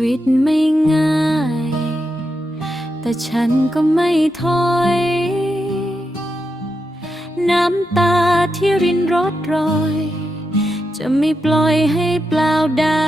ชีวิตไม่ง่าย แต่ฉันก็ไม่ถอย น้ำตาที่รินรดรอย จะไม่ปล่อยให้เปล่าได้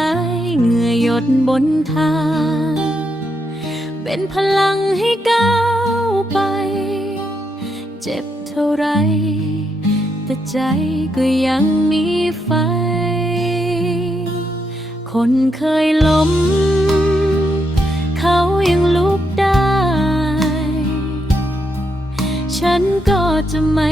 เหงื่อหยดบนทาง เป็นพลังให้ก้าวไป เจ็บเท่าไร แต่ใจก็ยังมีไฟคนเคยล้ม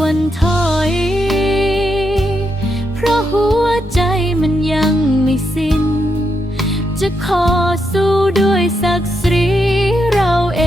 วันถอย เพราะหัวใจมันยังไม่สิ้น จะขอสู้ด้วยศักดิ์ศรีเราเอ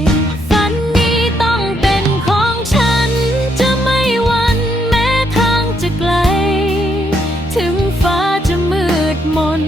งฝันนี้ต้องเป็นของฉัน จะไม่วันแม้ทางจะไกล ถึงฟ้าจะมืดมน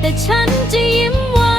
แต่ฉันจะยิ้มไว้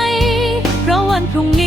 เพราะวันพรุ่งนี้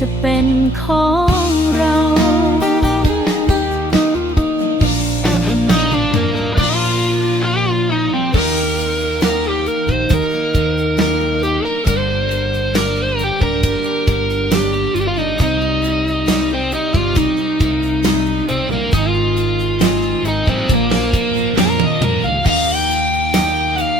จะเป็นของเรา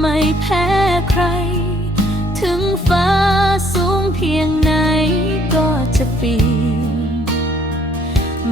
ไม่แพ้ใคร ถึงฟ้าสูงเพียงไหนก็จะปีน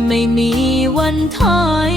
ไม่มีวันถอย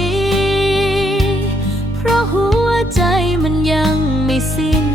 เพราะหัวใจมันยังไม่สิ้น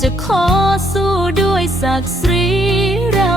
จะขอสู้ด้วยศักดิ์ศรีเรา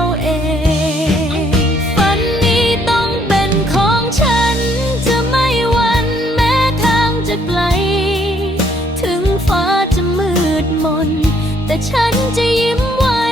ยิ้มไว้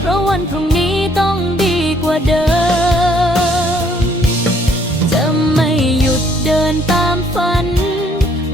เพราะวันพรุ่งนี้ต้องดีกว่าเดิม จะไม่หยุดเดินตามฝัน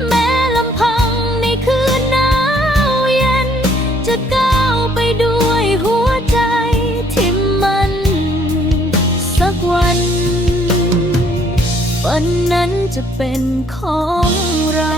แม้ลำพังในคืนหนาวเย็น จะก้าวไปด้วยหัวใจที่มัน สักวันวันนั้นจะเป็นของเรา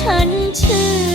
ฉันเชื่อ